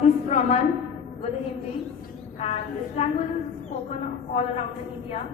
Um, is Brahman with Hindi and this language is spoken all around in India.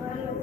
Hello.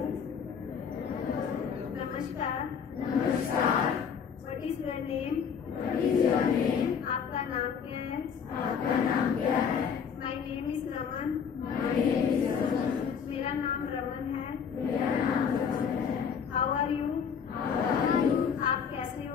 नमस्कार नमस्कार What is your name? What is your name? आपका नाम क्या है आपका नाम क्या है My name is Raman. My.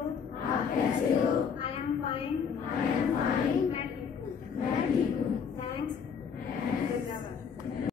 you? How are you? I am fine. I am fine.